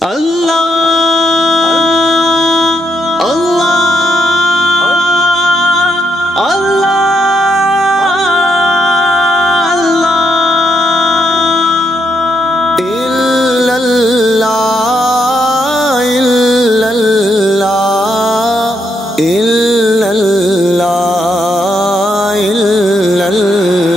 Allah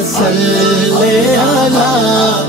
सल्ले अला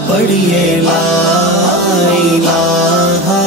पढ़िए ला इलाहा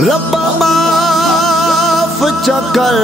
ਰੱਬਾ ਮਾਫ ਚੱਕਰ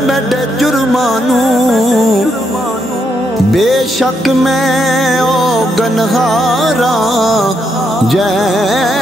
ਮੇਰੇ ਜੁਰਮਾਂ ਨੂੰ ਬੇਸ਼ੱਕ ਮੈਂ ਉਹ ਗਨਹਾਰਾ ਜੈ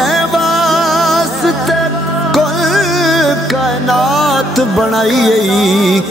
ਕਾਇਨਾਤ ਬਣਾਈ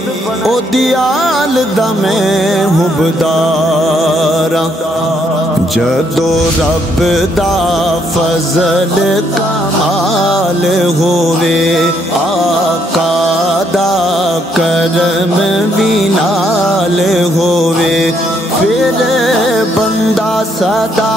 ਉਹਦੀ ਆਲ ਦਾ ਮੈਂ ਹੁਬਦਾਰਾਂ ਜਦੋਂ ਰੱਬ ਦਾ ਫਜ਼ਲ ਕਮਾਲ ਹੋਵੇ, ਆਕਾ ਦਾ ਕਰਮ ਵੀ ਨਾਲ ਹੋਵੇ, ਫਿਰ ਬੰਦਾ ਸਦਾ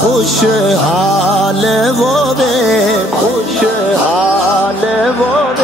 ਖੁਸ਼ਹਾਲ ਹੋਵੇ ਖੁਸ਼ਹਾਲ ਹੋਵੇ।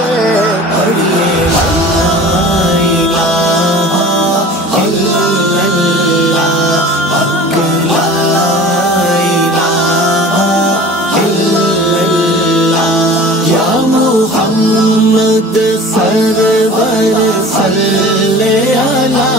सरवर सल्ले अला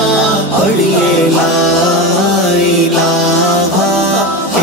पढ़िए ला इलाहा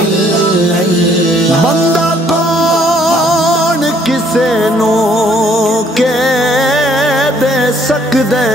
इल्लल्लाह ਬੰਦਾ ਕੌਣ ਕਿਸੇ ਨੂੰ ਕਹਿ ਦੇ ਸਕਦੇ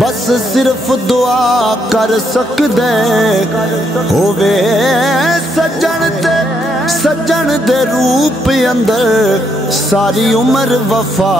ਬਸ ਸਿਰਫ ਦੁਆ ਕਰ ਸਕਦੇ ਹੋਵੇ ਸੱਜਣ ਤੇ ਸੱਜਣ ਦੇ ਰੂਪ ਅੰਦਰ ਸਾਰੀ ਉਮਰ ਵਫਾ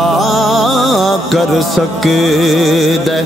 ਕਰ ਸਕਦਾ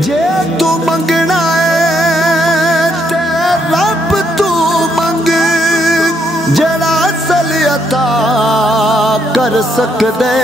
ਜੇ ਤੂੰ ਮੰਗਣਾ ਹੈ ਤੇ ਰੱਬ ਤੂੰ ਮੰਗ, ਜਿਹੜਾ ਅਸਲ ਅਤਾ ਕਰ ਸਕਦੇ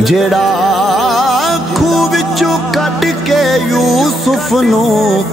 ਜਿਹੜਾ ਖੂਹ ਵਿੱਚੋਂ ਕੱਢ ਕੇ ਯੂਸਫ ਨੂੰ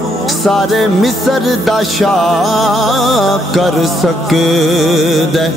ਸਾਰੇ ਮਿਸਰ ਦਾ ਸ਼ਾਹ ਕਰ ਸਕਦਾ।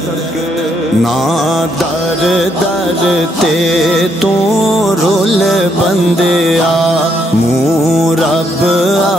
ਨਾ ਦਰ ਦਰ ਤੇ ਤੂੰ ਰੁੱਲ ਬੰਦਿਆ। ਮੂੰ ਰੱਬ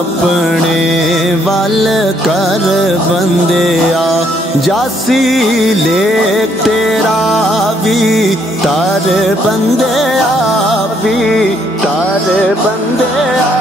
ਆਪਣੇ ਵੱਲ ਕਰ ਬੰਦਿਆ। ਜਾਸੀ ਲੈ ਤੇਰਾ ਵੀ ਤਰ ਬੰਦਿਆ ਵੀ ਤਰ ਬੰਦਿਆ।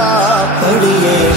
ਪੜੀਏ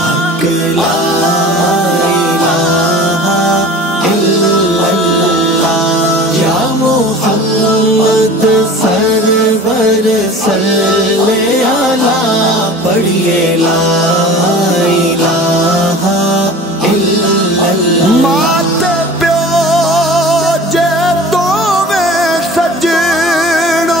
ਮਾਤ ਪਿਓ ਜੇ ਦੋਵੇਂ ਸਜਣੋ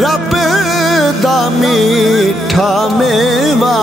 ਰੱਬ ਦਾ ਮੀਠਾ ਮੇਵਾ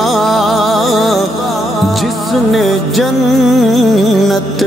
ਜਿਸ ਨੇ ਜੰਨਤ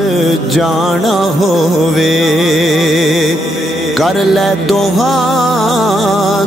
ਜਾਣਾ ਹੋਵੇ ਕਰ ਲੈ ਦੋਹਾਂ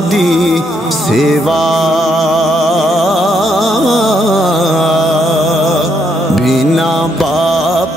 ਦੀ ਸੇਵਾ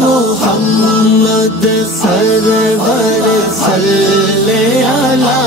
मोहम्मद सरवर सल्ले अला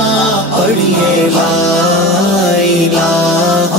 पढ़िए ला इलाहा